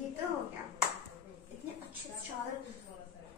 ये तो हो गया इतने अच्छे चार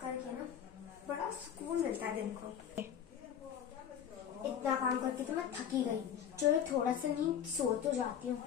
करके ना बड़ा सुकून मिलता है दिन को इतना काम करके तो मैं थकी गई चलो थोड़ा सा नींद सो तो जाती हूँ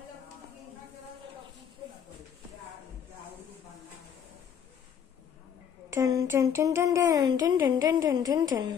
Dun dun dun dun dun dun dun dun dun dun dun.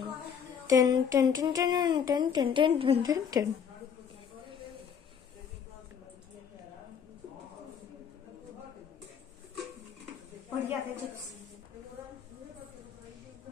Dun dun dun dun dun dun dun dun dun बढ़िया था चिप्स।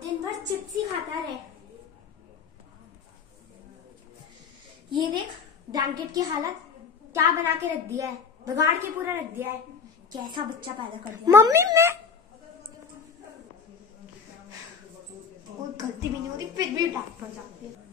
दिन भर चिप्स ही खाता रहे। ये देख ब्लैंकेट की हालत क्या बना के रख दिया है बिगाड़ के पूरा रख दिया है। कैसा बच्चा पैदा कर दिया। मम्मी मैं कोई गलती भी नहीं होती फिर भी डांट पड़ जाती है।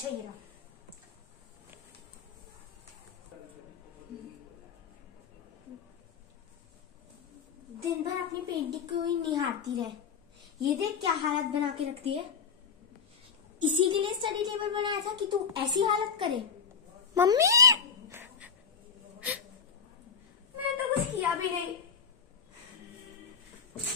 अच्छा रहा दिन भर अपनी पेंटिंग को ही निहारती रहे। ये देख क्या हालत बना के रखती है। इसी के लिए स्टडी टेबल बनाया था कि तू ऐसी हालत करे। मम्मी!